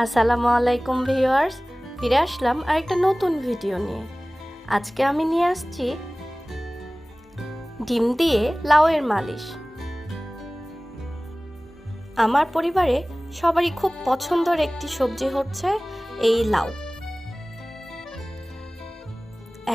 আসসালামু আলাইকুম ভিউয়ার্স, ফিরে আসলাম আরেকটা নতুন ভিডিও নিয়ে। আজকে আমি নিয়ে আসছি ডিম দিয়ে লাউয়ের মালিশ। আমার পরিবারে সবারই খুব পছন্দের একটি সবজি হচ্ছে এই লাউ।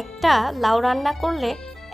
একটা লাউ রান্না করলে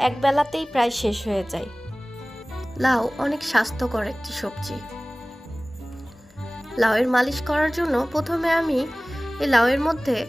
এক বেলাতেই প্রায় শেষ হয়ে যায়। লাউ অনেক স্বাস্থ্যকর একটি সবজি। লাউয়ের মালিশ করার জন্য প্রথমে আমি এই লাউয়ের মধ্যে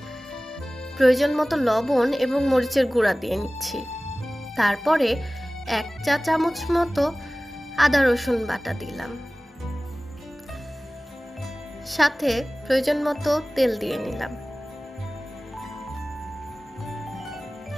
প্রয়োজন মতো লবণ এবং মরিচের গুঁড়া দিয়ে নিচ্ছি। তারপরে এক চা চামচ মতো আদা রসুন বাটা দিলাম। সাথে প্রয়োজন মতো তেল দিয়ে নিলাম।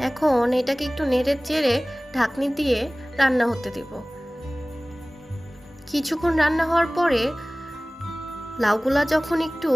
এখন এটাকে একটু নেড়ে চেড়ে ঢাকনি দিয়ে রান্না হতে দিব। কিছুক্ষণ রান্না হওয়ার পরে লাউগুলা যখন একটু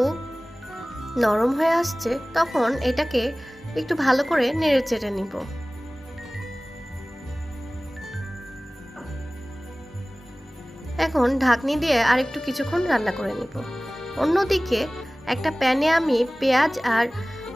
নরম হয়ে আসছে, তখন এটাকে একটু ভালো করে নেড়ে চেড়ে নিব। এখন ঢাকনি দিয়ে আর একটু কিছুক্ষণ রান্না করে নিব। অন্যদিকে একটা প্যানে আমি পেঁয়াজ আর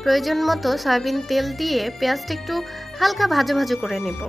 প্রয়োজন মতো সয়াবিন তেল দিয়ে পেঁয়াজটা একটু হালকা ভাজা ভাজা করে নেব।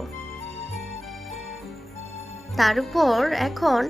তার উপর এখন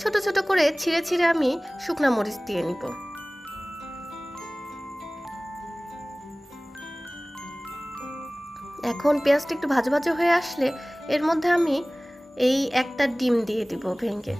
ছোট ছোট করে ছিঁড়ে ছিঁড়ে আমি শুকনা মরিচ দিয়ে নিব। এখন পেঁয়াজটা একটু ভাজা ভাজা হয়ে আসলে এর মধ্যে আমি এই একটা ডিম দিয়ে দিব ভেঙে।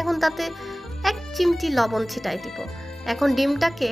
এখন তাতে এক চিমটি লবণ ছিটাই দিব। এখন ডিমটাকে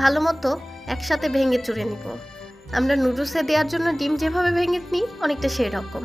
ভালো মতো একসাথে ভেঙে চুড়ে নিব। আমরা নুডলসে দেওয়ার জন্য ডিম যেভাবে ভেঙে নিই অনেকটা সেই রকম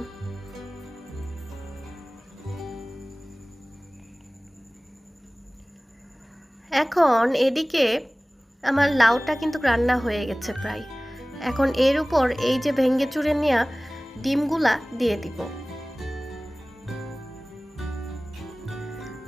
এখন এদিকে আমার লাউটা কিন্তু রান্না হয়ে গেছে প্রায়। এখন এর উপর এই যে ভেঙ্গে চুরে নেওয়া ডিমগুলা দিয়ে দিব।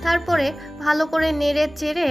তারপরে ভালো করে নেড়ে চেড়ে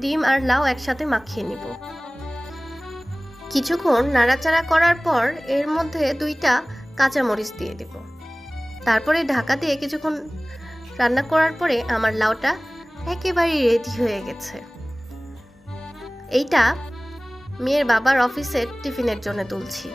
ডিম আর লাউ একসাথে মাখিয়ে নিব। কিছুক্ষণ নাড়াচাড়া করার পর এর মধ্যে দুইটা কাঁচামরিচ দিয়ে দিব। তারপরে ঢাকা দিয়ে কিছুক্ষণ রান্না করার পরে আমার লাউটা একেবারেই রেডি হয়ে গেছে। এইটা মেয়ের বাবার অফিসের টিফিনের জন্য তুলছি।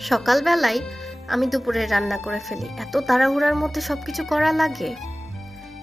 সকালবেলায় আমি দুপুরে রান্না করে ফেলি। এত তাড়াহুড়ার মধ্যে সব কিছু করা লাগে?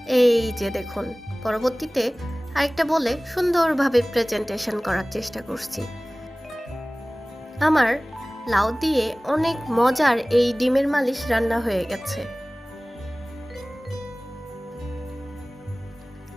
এই যে দেখুন, পরবর্তীতে আরেকটা বলে সুন্দরভাবে প্রেজেন্টেশন করার চেষ্টা করছি। আমার লাউ দিয়ে অনেক মজার এই ডিমের মালিশ রান্না হয়ে গেছে।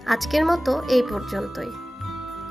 আজকের মতো এই পর্যন্তই।